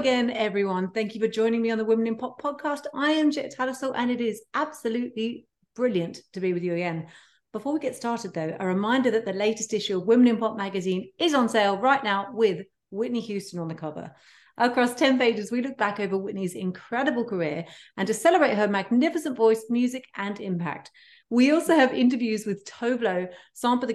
again, everyone. Thank you for joining me on the Women in Pop podcast. I am Jet Tattersall, and it is absolutely brilliant to be with you again. Before we get started, though, a reminder that the latest issue of Women in Pop magazine is on sale right now with Whitney Houston on the cover. Across 10 pages, we look back over Whitney's incredible career and to celebrate her magnificent voice, music, and impact. We also have interviews with Tove Lo, Sampa the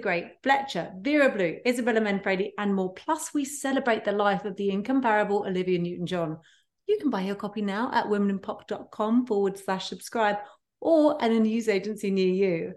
Great, Fletcher, Vera Blue, Isabella Manfredi, and more. Plus, we celebrate the life of the incomparable Olivia Newton John. You can buy your copy now at womeninpop.com forward slash subscribe or at a news agency near you.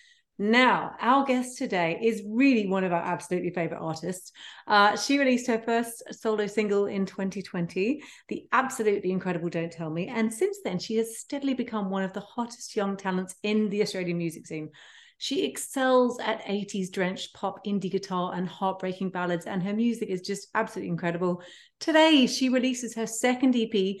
Now, our guest today is really one of our absolutely favorite artists. Uh, she released her first solo single in 2020, the absolutely incredible Don't Tell Me. And since then, she has steadily become one of the hottest young talents in the Australian music scene. She excels at 80s drenched pop, indie guitar, and heartbreaking ballads, and her music is just absolutely incredible. Today, she releases her second EP,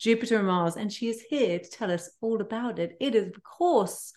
Jupiter and Mars, and she is here to tell us all about it. It is, of course,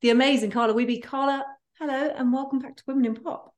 the amazing Carla Wehbe. Carla, hello, and welcome back to Women in Pop.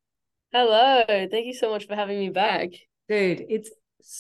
Hello, thank you so much for having me back. Dude, it's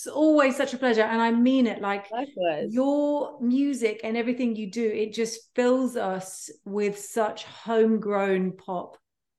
always such a pleasure. And I mean it like Likewise. your music and everything you do, it just fills us with such homegrown pop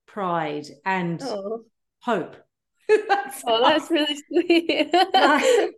pride and Oh, hope. Oh that's really sweet. Like,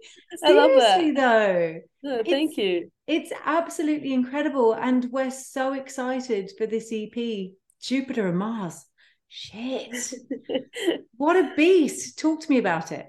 I love that. though. No, thank you. It's absolutely incredible. And we're so excited for this EP, Jupiter and Mars. Shit. What a beast. Talk to me about it.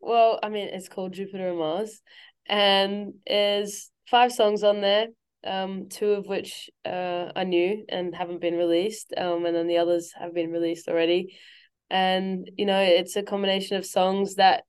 well, I mean, it's called Jupiter and Mars, and there's five songs on there. Um, two of which uh are new and haven't been released. Um, and then the others have been released already. And you know, it's a combination of songs that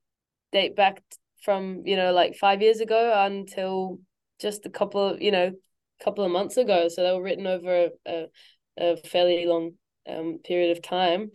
date back from you know like five years ago until just a couple of you know couple of months ago so they were written over a, a fairly long um period of time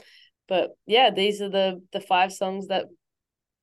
but yeah these are the the five songs that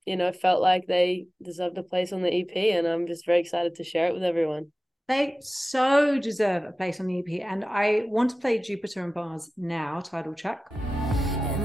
you know felt like they deserved a place on the ep and i'm just very excited to share it with everyone They so deserve a place on the EP. And I want to play Jupiter and Mars now, title track.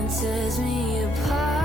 Tears me apart.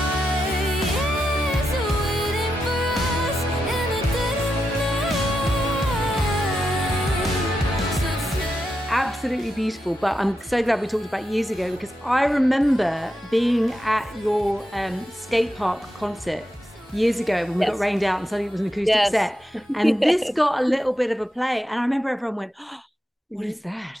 Absolutely beautiful. But I'm so glad we talked about years ago because I remember being at your um, skate park concert years ago when we got rained out and suddenly it was an acoustic Yes. set. And this got a little bit of a play. And I remember everyone went, oh, What is that?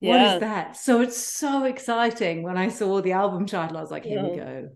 What yeah is that? So it's so exciting when I saw the album title. I was like, Here we go.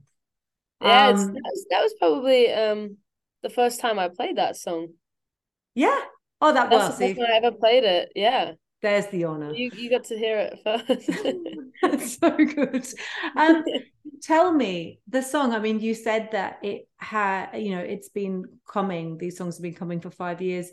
yeah Um, that, was, that was probably um the first time i played that song Yeah. Oh, that that's well, the first time i ever played it yeah there's the honor. you, you got to hear it first That's so good. Um, tell me the song. I mean, you said that it had, you know, it's been coming. These songs have been coming for five years.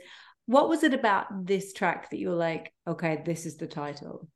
What was it about this track that you're like, okay, this is the title?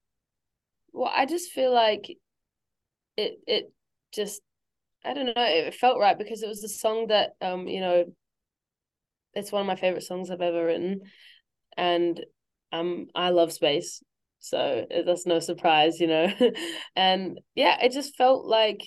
Well, I just feel like it it just I don't know, it felt right because it was a song that um, you know, it's one of my favorite songs I've ever written. And um I love space. So that's no surprise, you know. and yeah, it just felt like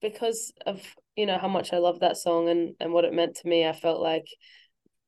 because of, you know, how much I love that song and and what it meant to me, I felt like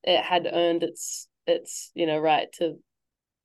it had earned its its, you know, right to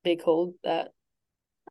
be called that.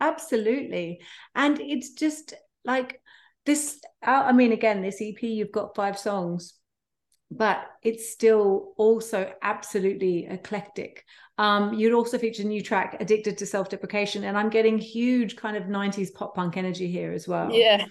Absolutely. And it's just like this. I mean, again, this EP, you've got five songs, but it's still also absolutely eclectic. Um, you'd also feature a new track, Addicted to Self Deprecation. And I'm getting huge kind of 90s pop punk energy here as well. Yeah.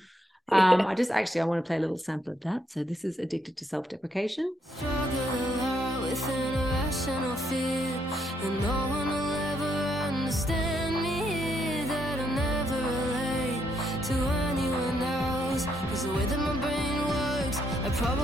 Um, I just actually I want to play a little sample of that. So this is Addicted to Self Deprecation. Struggle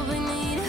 a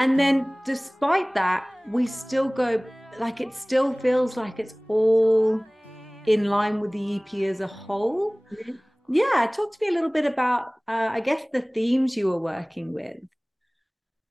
And then, despite that, we still go like it still feels like it's all in line with the EP as a whole. Mhm. Yeah, talk to me a little bit about, uh, I guess, the themes you were working with.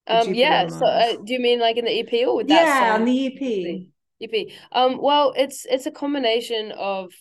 Um, yeah. So, uh, do you mean like in the EP or with that yeah, song? on the EP. EP. Um, well, it's it's a combination of,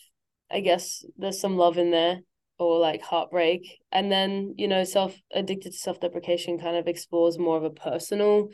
I guess, there's some love in there or like heartbreak, and then you know, self addicted to self deprecation kind of explores more of a personal,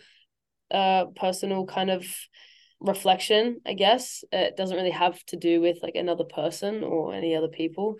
uh, personal kind of reflection. I guess it doesn't really have to do with like another person or any other people.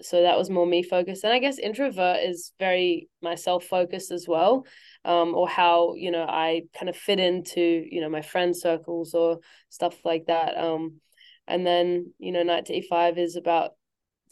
So that was more me focused, and I guess introvert is very myself focused as well um, or how you know I kind of fit into you know my friend circles or stuff like that. Um, and then you know Knight to E five is about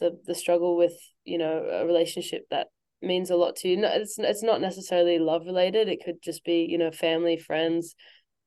the the struggle with you know a relationship that means a lot to you. No, it's it's not necessarily love related. It could just be you know family, friends.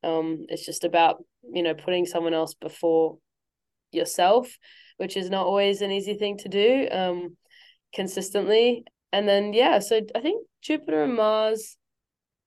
Um, it's just about you know putting someone else before yourself, which is not always an easy thing to do. Um, consistently. And then yeah, so I think Jupiter and Mars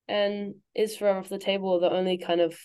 and is forever off the table are the only kind of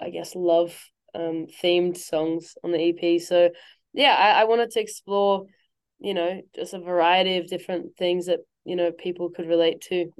i guess love um themed songs on the ep so yeah I, I wanted to explore you know just a variety of different things that you know people could relate to.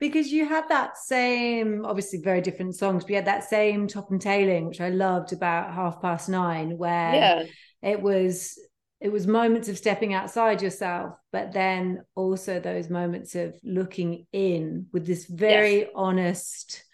Because you had that same, obviously very different songs, but you had that same top and tailing, which I loved about half past nine, where yeah. it was it was moments of stepping outside yourself but then also those moments of looking in with this very honest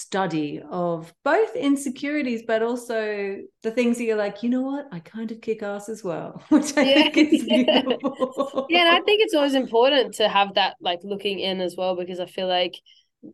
study of both insecurities but also the things that you're like you know what i kind of kick ass as well which i Yeah. think is Yeah. beautiful yeah and i think it's always important to have that like looking in as well because i feel like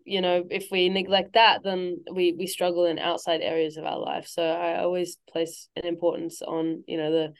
you know if we neglect that then we we struggle in outside areas of our life so i always place an importance on you know the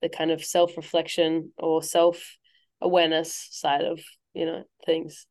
the kind of self-reflection or self-awareness side of you know things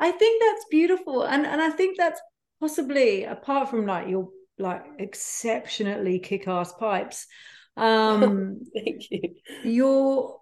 I think that's beautiful, and and I think that's possibly apart from like your like exceptionally kick-ass pipes, um, thank you your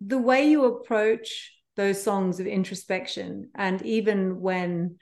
the way you approach those songs of introspection, and even when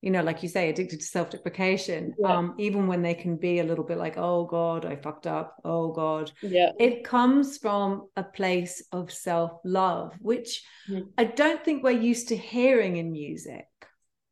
you know, like you say, addicted to self-deprecation, Yeah. um, even when they can be a little bit like, oh God, I fucked up, oh God, yeah it comes from a place of self-love, which Mhm. I don't think we're used to hearing in music.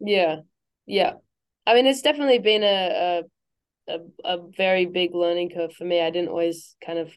Yeah, yeah. I mean, it's definitely been a, a a a very big learning curve for me. I didn't always kind of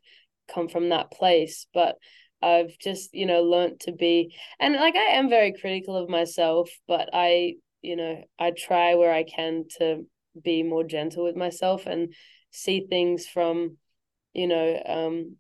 come from that place, but I've just, you know, learned to be and like I am very critical of myself, but I, you know, I try where I can to be more gentle with myself and see things from, you know, um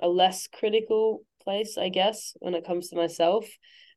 a less critical place, I guess, when it comes to myself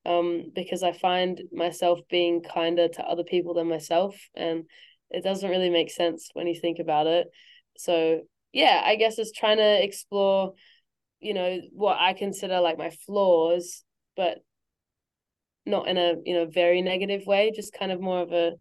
um, because I find myself being kinder to other people than myself, and it doesn't really make sense when you think about it. So yeah, I guess it's trying to explore, you know, what I consider like my flaws, but not in a you know very negative way, just kind of more of a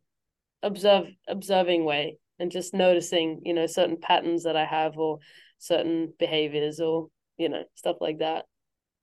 observe observing way, and just noticing you know certain patterns that I have or certain behaviors or you know stuff like that.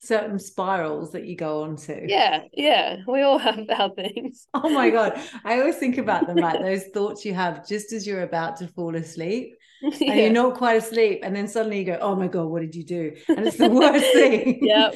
Certain spirals that you go on to. Yeah, yeah, we all have our things. Oh my God. I always think about them like those thoughts you have just as you're about to fall asleep and yeah. you're not quite asleep. And then suddenly you go, oh my God, what did you do? And it's the worst thing. yeah,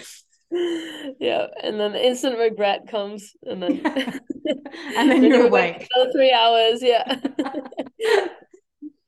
yeah, and then instant regret comes, and then And then you're awake. for three hours. Yeah.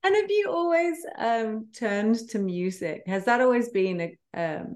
And have you always um, turned to music? Has that always been a um,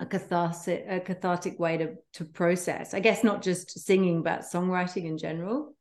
a cathartic a cathartic way to to process? I guess not just singing, but songwriting in general.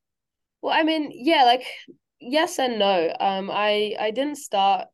Well, I mean, yeah, like yes and no. Um, I I didn't start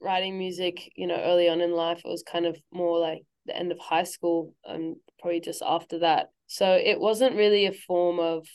writing music, you know, early on in life. It was kind of more like the end of high school and probably just after that. So it wasn't really a form of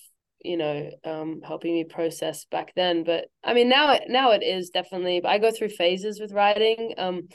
you know um helping me process back then but i mean now it now it is definitely but i go through phases with writing um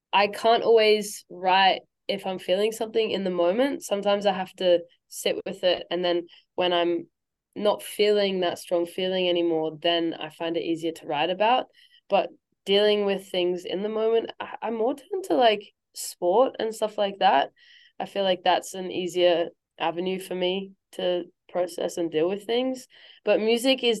i can't always write if i'm feeling something in the moment sometimes i have to sit with it and then when i'm not feeling that strong feeling anymore then i find it easier to write about but dealing with things in the moment I, i'm more turned to like sport and stuff like that i feel like that's an easier avenue for me to process and deal with things. But music is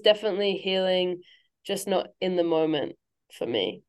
definitely healing, just not in the moment for me.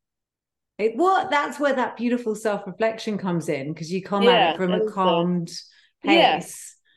It, well, that's where that beautiful self reflection comes in because you come at it from a think so. calmed Yeah.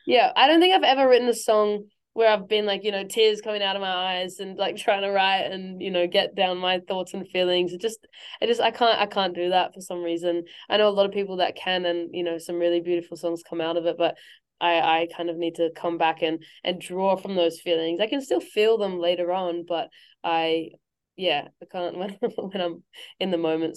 Yeah, I don't think I've ever written a song where I've been like, you know, tears coming out of my eyes and like trying to write and, you know, get down my thoughts and feelings. It just I just I can't I can't do that for some reason. I know a lot of people that can and, you know, some really beautiful songs come out of it, but I I kind of need to come back and and draw from those feelings. I can still feel them later on, but I yeah, I can't when when I'm in the moment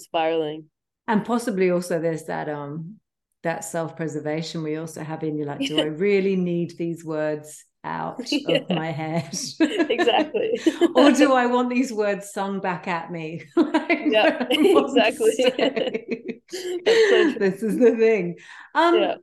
spiraling. And possibly also there's that um that self-preservation we also have in you like, do I really need these words out Yeah. of my head? Exactly. or do I want these words sung back at me? Like, Yeah, when I'm on exactly. so this is the thing. Um Yeah.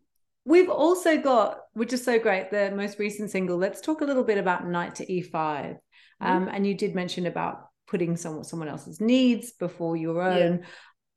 we've also got, which is so great, the most recent single. Let's talk a little bit about Knight to E5. Mm-hmm. Um, and you did mention about putting someone someone else's needs before your Yeah. own.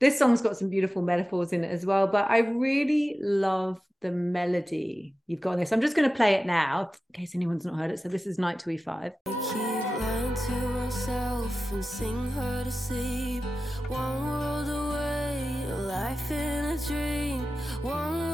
This song's got some beautiful metaphors in it as well, but I really love the melody you've got on this. I'm just going to play it now in case anyone's not heard it. So this is Knight to E5. I keep lying to myself and sing her to sleep. One world away, a life in a dream. One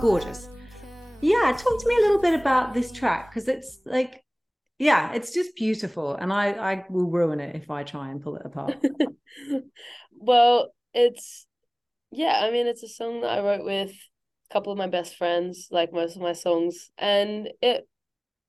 Gorgeous. Yeah, talk to me a little bit about this track because it's like, yeah, it's just beautiful, and I I will ruin it if I try and pull it apart. well, it's yeah, I mean it's a song that I wrote with a couple of my best friends, like most of my songs, and it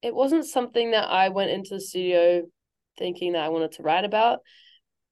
it wasn't something that I went into the studio thinking that I wanted to write about.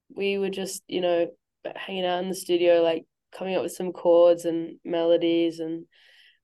We were just, you know, hanging out in the studio, like coming up with some chords and melodies and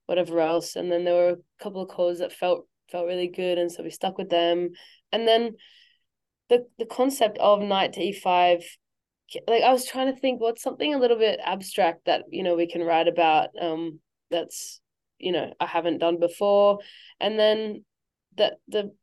whatever else. And then there were a couple of chords that felt felt really good, and so we stuck with them. And then the the concept of Knight to E5 like I was trying to think what's something a little bit abstract that you know we can write about um that's you know I haven't done before and then that the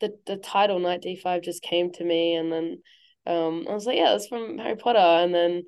the the title Knight D5 just came to me and then um I was like yeah that's from Harry Potter and then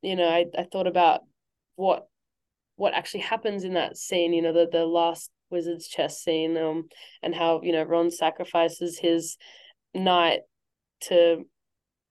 you know I I thought about what what actually happens in that scene you know the the last wizard's chess scene um and how you know Ron sacrifices his knight to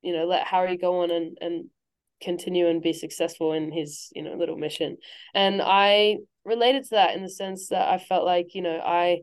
you know let harry go on and and continue and be successful in his you know little mission. And i related to that in the sense that i felt like you know i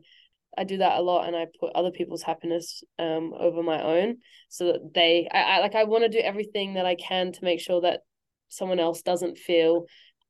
i do that a lot and i put other people's happiness um over my own so that they i, I like i want to do everything that i can to make sure that someone else doesn't feel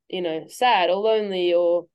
you know sad or lonely or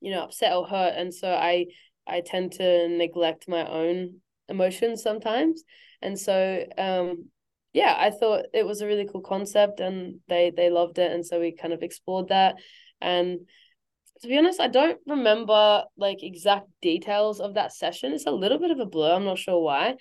you know upset or hurt. And so i i tend to neglect my own emotions sometimes. And so um yeah i thought it was a really cool concept and they they loved it. And so we kind of explored that. And to be honest i don't remember like exact details of that session. It's a little bit of a blur. I'm not sure why.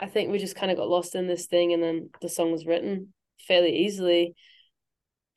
I think we just kind of got lost in this thing and then the song was written fairly easily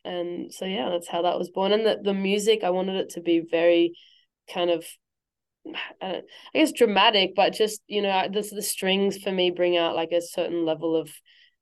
and so yeah that's how that was born and the, the music i wanted it to be very kind of I, I guess dramatic but just you know the, the strings for me bring out like a certain level of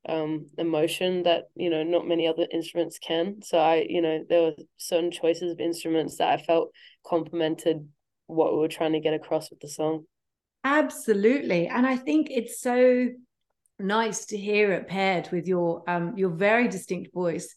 um emotion that you know not many other instruments can so i you know there were certain choices of instruments that i felt complemented what we were trying to get across with the song Absolutely. And I think it's so nice to hear it paired with your um your very distinct voice.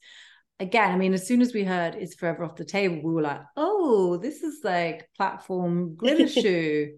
Again, I mean, as soon as we heard it's forever off the table, we were like, oh, this is like platform glitter shoe.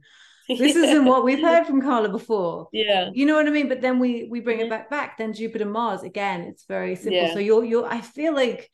this isn't what we've heard from Carla before. Yeah. You know what I mean? But then we we bring it Mhm. back back. Then Jupiter Mars again. It's very simple. Yeah. So you're you're. I feel like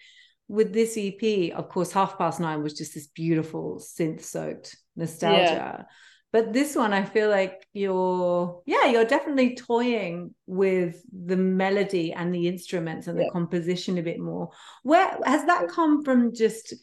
with this EP, of course, Half Past Nine was just this beautiful synth soaked nostalgia. But this one, I feel like you're, yeah, you're definitely toying with the melody and the instruments and the composition a bit more. Where has that come from? Just,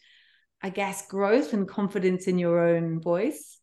I guess, growth and confidence in your own voice.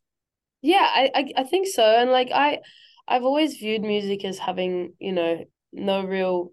Yeah, I, I I think so. And like I I've always viewed music as having, you know, no real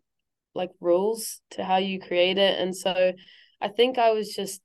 like rules to how you create it. And so I think I was just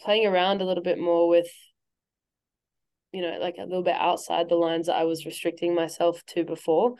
playing around a little bit more with, you know, like a little bit outside the lines that I was restricting myself to before.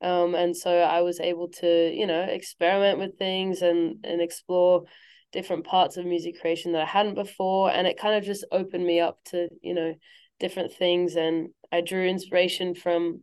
Um, and so I was able to, you know, experiment with things and and explore different parts of music creation that I hadn't before. And it kind of just opened me up to, you know, different things. And I drew inspiration from,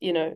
you know,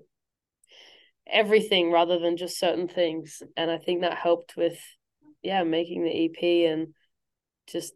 everything rather than just certain things. And I think that helped with, yeah, making the EP and just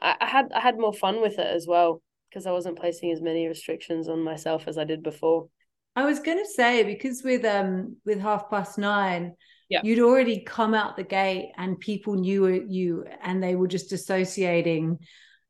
I, I had I had more fun with it as well because I wasn't placing as many restrictions on myself as I did before. I was going to say because with um with half past nine, Yeah. you'd already come out the gate and people knew you and they were just associating.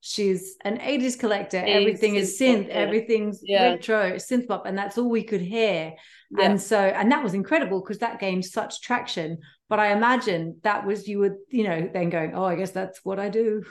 She's an 80s collector. 80s Everything is synth. Everything's Yeah. retro, synth pop, and that's all we could hear. Yeah. And so, and that was incredible because that gained such traction. But I imagine that was you were, you know, then going, oh, I guess that's what I do.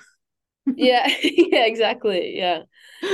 Yeah, yeah, exactly. Yeah.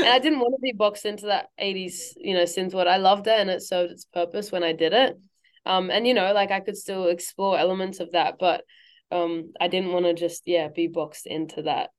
And I didn't want to be boxed into that 80s, you know, synth what I loved it and it served its purpose when I did it. Um, and you know, like I could still explore elements of that, but um I didn't want to just, yeah, be boxed into that.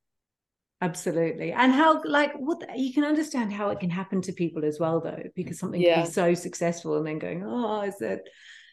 Absolutely. And how, like, what you can understand how it can happen to people as well, though, because something can Yeah. be so successful and then going, oh, is it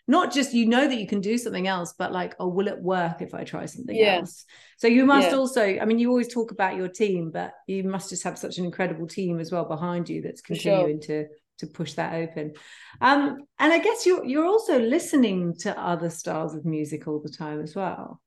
not just you know that you can do something else, but like, oh, will it work if I try something Yeah. else? So you must Yeah. also, I mean, you always talk about your team, but you must just have such an incredible team as well behind you that's For sure. continuing to to push that open. Um, and I guess you're you're also listening to other styles of music all the time as well.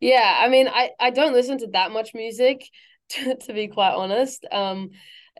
Yeah, I mean, I I don't listen to that much music, to, to be quite honest. Um,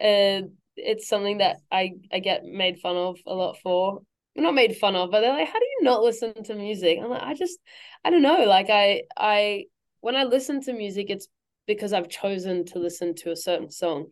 uh, it's something that I I get made fun of a lot for. Not made fun of, but they're like, "How do you not listen to music?" I'm like, I just, I don't know. Like I I when I listen to music, it's because I've chosen to listen to a certain song.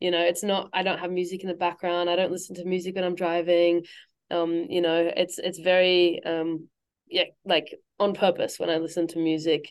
You know, it's not. I don't have music in the background. I don't listen to music when I'm driving. Um, you know, it's it's very um yeah, like on purpose when I listen to music.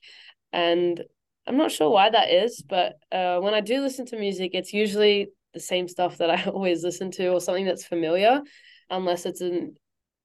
And I'm not sure why that is, but uh, when I do listen to music, it's usually the same stuff that I always listen to or something that's familiar, unless it's an,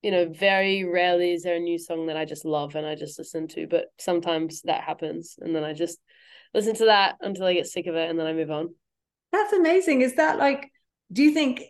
you know, very rarely is there a new song that I just love and I just listen to. But sometimes that happens. And then I just listen to that until I get sick of it and then I move on. That's amazing. Is that like, do you think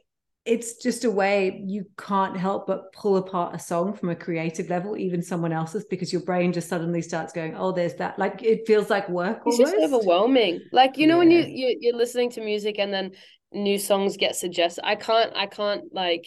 it's just a way you can't help but pull apart a song from a creative level, even someone else's, because your brain just suddenly starts going, oh, there's that. Like it feels like work It's almost. just overwhelming. Like, you know, when you, Yeah. you you're listening to music and then new songs get suggested. I can't I can't like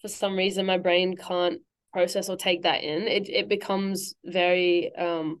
for some reason my brain can't process or take that in. It it becomes very um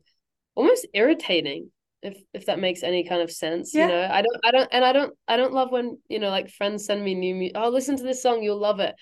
almost irritating if if that makes any kind of sense. Yeah. You know, I don't I don't and I don't I don't love when, you know, like friends send me new music. Oh, listen to this song, you'll love it.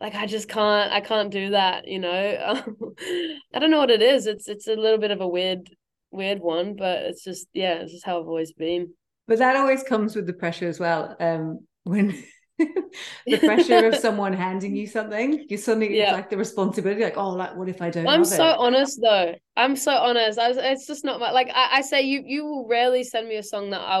Like I just can't I can't do that, you know. I don't know what it is. It's it's a little bit of a weird weird one, but it's just yeah, it's just how I've always been. But that always comes with the pressure as well. Um, when the pressure of someone handing you something, you suddenly Yeah. it's like the responsibility, like, oh, like what if I don't I'm so it? honest though. I'm so honest. I was, it's just not my like I, I say you you will rarely send me a song that I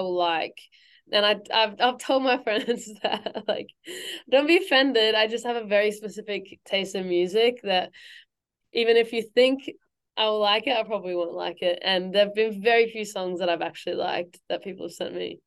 will like. And I I've I've told my friends that like don't be offended. I just have a very specific taste in music that even if you think I will like it, I probably won't like it. And there've been very few songs that I've actually liked that people have sent me.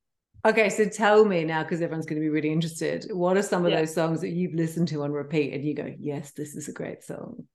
Okay, so tell me now, because everyone's going to be really interested. What are some of Yeah. those songs that you've listened to on repeat and you go, yes, this is a great song?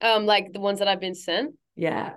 Um like the ones that I've been sent. Yeah.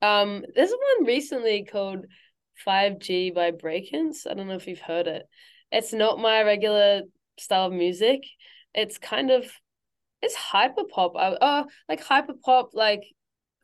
Um, there's one recently called 5G by Breakins. I don't know if you've heard it. It's not my regular style of music. It's kind of it's hyper pop. I, oh, like hyper pop, like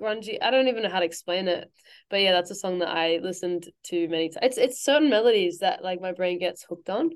grungy. I don't even know how to explain it. But yeah, that's a song that I listened to many times. It's it's certain melodies that like my brain gets hooked on,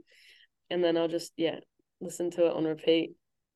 and then I'll just yeah listen to it on repeat.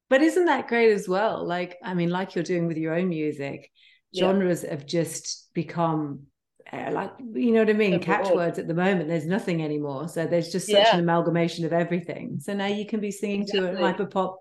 But isn't that great as well? Like, I mean, like you're doing with your own music, Yeah. genres have just become uh, like, you know what I mean? Catchwords at the moment, there's nothing anymore. So there's just such Yeah. an amalgamation of everything. So now you can be singing to a Exactly. hyper pop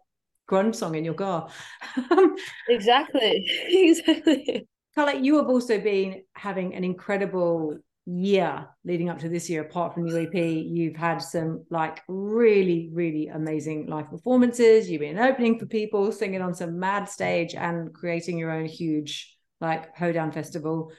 grunge song in your car. Exactly. exactly. Carla, you have also been having an incredible year leading up to this year. Apart from your EP, you've had some like really, really amazing live performances. You've been opening for people, singing on some mad stage, and creating your own huge like hoedown festival.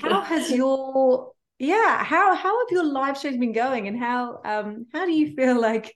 How has your yeah? How how have your live shows been going, and how um how do you feel like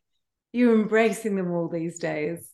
you're embracing them all these days?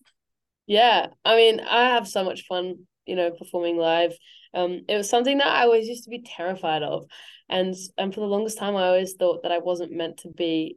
Yeah, I mean, I have so much fun, you know, performing live. Um, it was something that I always used to be terrified of, and and for the longest time, I always thought that I wasn't meant to be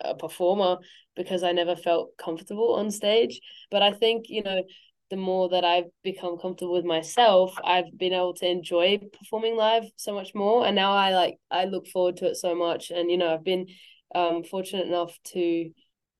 a performer because I never felt comfortable on stage. But I think, you know, the more that I've become comfortable with myself, I've been able to enjoy performing live so much more, and now I like I look forward to it so much. And you know, I've been um fortunate enough to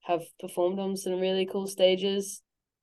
have performed on some really cool stages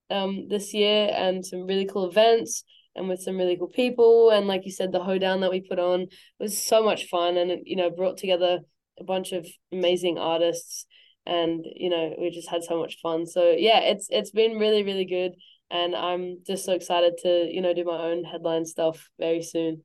um this year and some really cool events and with some really cool people. And like you said the hoedown that we put on was so much fun and it, you know brought together a bunch of amazing artists. And you know we just had so much fun. So yeah it's it's been really really good. And I'm just so excited to you know do my own headline stuff very soon.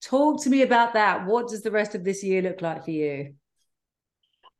Talk to me about that. What does the rest of this year look like for you?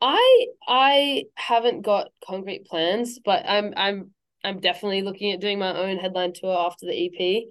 I I haven't got concrete plans, but I'm I'm I'm definitely looking at doing my own headline tour after the EP.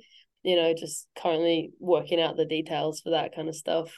You know, just currently working out the details for that kind of stuff.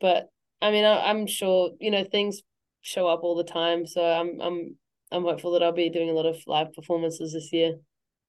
But I mean, I, I'm sure you know things show up all the time, so I'm I'm I'm hopeful that I'll be doing a lot of live performances this year.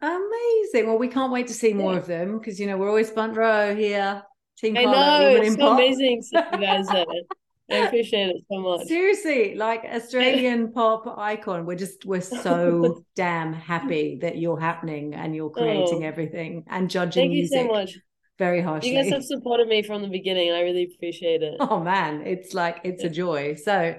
Amazing. Well, we can't wait to see more Yeah. of them because you know we're always front row here. Team I know it's so amazing you guys. I appreciate it so much. Seriously, like Australian pop icon. We're just we're so damn happy that you're happening and you're oh. creating Oh. everything and judging Thank you music so much. very harshly. You guys have supported me from the beginning, and I really appreciate it. Oh man, it's like it's a joy. So,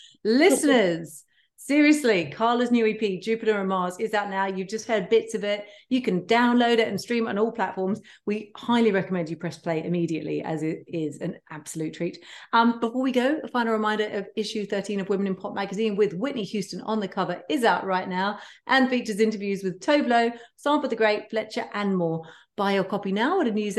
listeners, seriously, Carla's new EP, Jupiter and Mars, is out now. You've just heard bits of it. You can download it and stream it on all platforms. We highly recommend you press play immediately, as it is an absolute treat. Um, before we go, a final reminder of issue 13 of Women in Pop magazine with Whitney Houston on the cover is out right now and features interviews with Tove Lo, Sampa the Great, Fletcher, and more. Buy your copy now at a news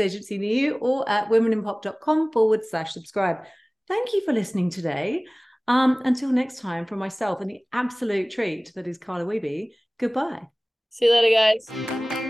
agency near you or at womeninpop.com forward slash subscribe. Thank you for listening today. Um, until next time, from myself and the absolute treat that is Carla Wehbe, goodbye. See you later, guys.